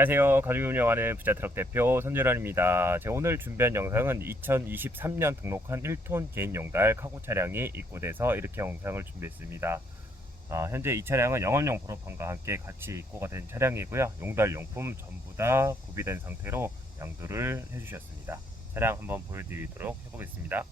안녕하세요. 가족 운영하는 부자트럭 대표 선재란입니다. 제가 오늘 준비한 영상은 2023년 등록한 1톤 개인 용달 카고 차량이 입고돼서 이렇게 영상을 준비했습니다. 아, 현재 이 차량은 영업용 번호판과 함께 같이 입고가 된 차량이고요. 용달 용품 전부 다 구비된 상태로 양도를 해주셨습니다. 차량 한번 보여드리도록 해보겠습니다.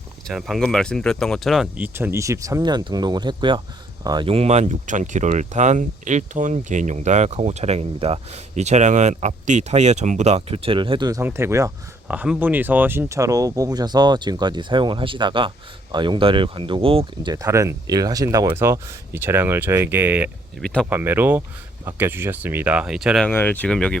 저는 방금 말씀드렸던 것처럼 2023년 등록을 했고요. 아, 6만 6천 킬로를 탄 1톤 개인 용달 카고 차량입니다. 이 차량은 앞뒤 타이어 전부 다 교체를 해둔 상태고요. 아, 한 분이서 신차로 뽑으셔서 지금까지 사용을 하시다가 아, 용달을 관두고 이제 다른 일 하신다고 해서 이 차량을 저에게 위탁 판매로 맡겨 주셨습니다. 이 차량을 지금 여기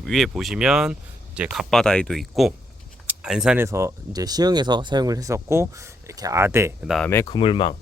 위에 보시면 이제 갓바다에도 있고 안산에서 이제 시흥에서 사용을 했었고 이렇게 아대 그 다음에 그물망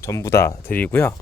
전부 다 드리고요.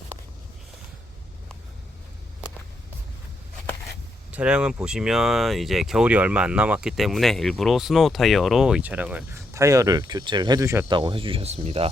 차량은 보시면 이제 겨울이 얼마 안 남았기 때문에 일부러 스노우 타이어로 이 차량을 타이어를 교체를 해두셨다고 해주셨습니다.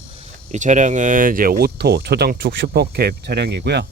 이 차량은 이제 오토 초장축 슈퍼캡 차량이고요.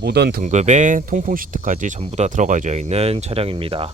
모던 등급의 통풍 시트까지 전부 다 들어가져 있는 차량입니다.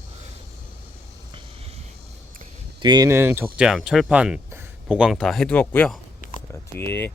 뒤에는 적재함, 철판 보강 다 해두었고요. 뒤에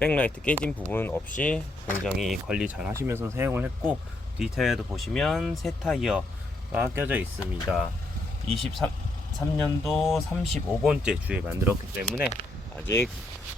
백라이트 깨진 부분 없이 굉장히 관리 잘 하시면서 사용을 했고 뒤 타이어도 보시면 새 타이어가 껴져 있습니다. 23년도 35번째 주에 만들었기 때문에 아직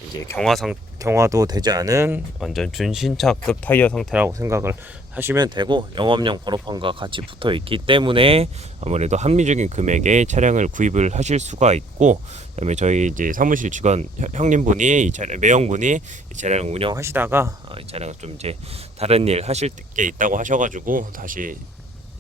이제 경화상 경화도 되지 않은 완전 준신차급 타이어 상태라고 생각을 하시면 되고 영업용 번호판과 같이 붙어 있기 때문에 아무래도 합리적인 금액의 차량을 구입을 하실 수가 있고 그다음에 저희 이제 사무실 직원 형- 형님분이 이 차량 매형분이 이 차량을 운영하시다가 어, 이 차량을 좀 이제 다른 일 하실 게 있다고 하셔가지고 다시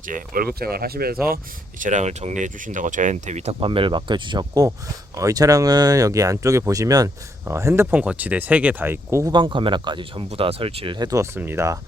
이제 월급 생활 하시면서 이 차량을 정리해 주신다고 저희한테 위탁 판매를 맡겨 주셨고 어, 이 차량은 여기 안쪽에 보시면 어, 핸드폰 거치대 3개 다 있고 후방 카메라까지 전부 다 설치를 해 두었습니다.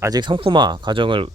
아직 상품화 과정을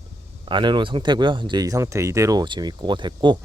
안 해놓은 상태고요. 이제 이 상태 이대로 지금 입고가 됐고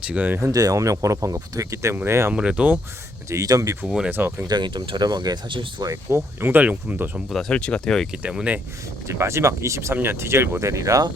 지금 현재 영업용 번호판과 붙어 있기 때문에 아무래도 이제 이전비 부분에서 굉장히 좀 저렴하게 사실 수가 있고 용달 용품도 전부 다 설치가 되어 있기 때문에 이제 마지막 23년 디젤 모델이라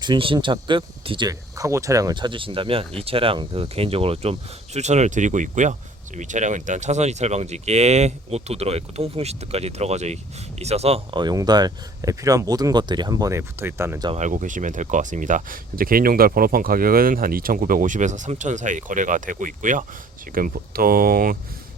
준신차급 디젤 카고 차량을 찾으신다면 이 차량 그 개인적으로 좀 추천을 드리고 있고요. 이 차량은 일단 차선 이탈 방지기에 오토 들어가 있고 통풍 시트까지 들어가져 있- 있어서 어, 용달에 필요한 모든 것들이 한 번에 붙어 있다는 점 알고 계시면 될 것 같습니다. 현재 개인 용달 번호판 가격은 한 2,950에서 3,000 사이 거래가 되고 있고요. 지금 보통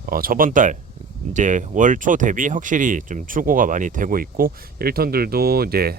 어, 저번 달 이제 월 초 대비 확실히 좀 출고가 많이 되고 있고 1톤들도 이제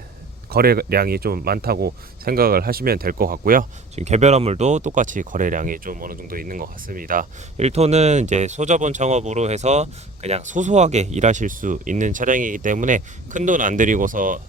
거래량이 좀 많다고 생각을 하시면 될 것 같고요. 지금 개별 화물도 똑같이 거래량이 좀 어느 정도 있는 것 같습니다. 1톤은 이제 소자본 창업으로 해서 그냥 소소하게 일하실 수 있는 차량이기 때문에 큰 돈 안 들이고서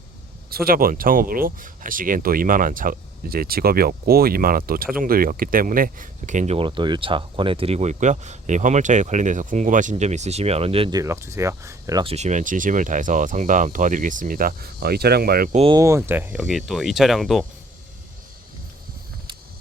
소자본 창업으로 하시기엔 또 이만한 자, 이제 직업이 없고 이만한 또 차종들이 없기 때문에 개인적으로 또 이 차 권해드리고 있고요. 이 화물차에 관련해서 궁금하신 점 있으시면 언제든지 연락 주세요. 연락 주시면 진심을 다해서 상담 도와드리겠습니다. 어, 이 차량 말고 이제 여기 또 이 차량도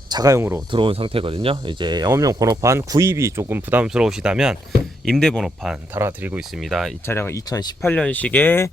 자가용으로 들어온 상태거든요. 이제 영업용 번호판 구입이 조금 부담스러우시다면 임대 번호판 달아드리고 있습니다. 이 차량은 2018년식에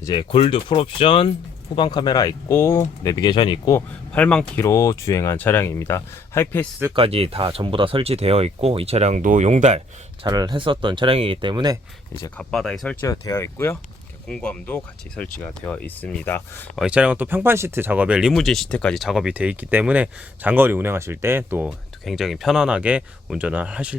이제 골드 풀옵션 후방 카메라 있고 내비게이션 있고 8만 킬로 주행한 차량입니다. 하이패스까지 다 전부 다 설치되어 있고 이 차량도 용달 잘 했었던 차량이기 때문에 이제 갓바다에 설치되어 있고요. 공구함도 같이 설치가 되어 있습니다. 어, 이 차량은 또 평판 시트 작업에 리무진 시트까지 작업이 되어 있기 때문에 장거리 운행하실 때 또 굉장히 편안하게 운전을 하실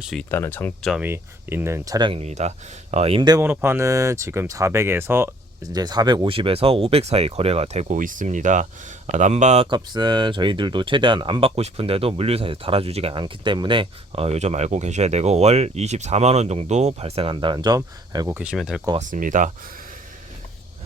수 있다는 장점이 있는 차량입니다. 어, 임대 번호판은 지금 400에서 이제 450에서 500 사이 거래가 되고 있습니다. 아, 남바 값은 저희들도 최대한 안 받고 싶은데도 물류사에서 달아주지가 않기 때문에 어, 요즘 알고 계셔야 되고 월 24만 원 정도 발생한다는 점 알고 계시면 될 것 같습니다.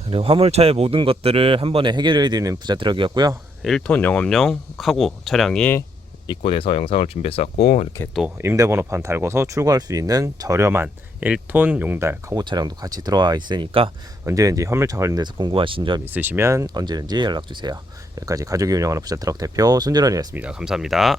그리고 화물차의 모든 것들을 한 번에 해결해 드리는 부자 트럭이었고요. 1톤 영업용 카고 차량이 입고돼서 영상을 준비했었고 이렇게 또 임대번호판 달고서 출고할 수 있는 저렴한 1톤 용달 카고 차량도 같이 들어와 있으니까 언제든지 화물차 관련돼서 궁금하신 점 있으시면 언제든지 연락 주세요. 여기까지 가족이 운영하는 부자 트럭 대표 손재런이었습니다. 감사합니다.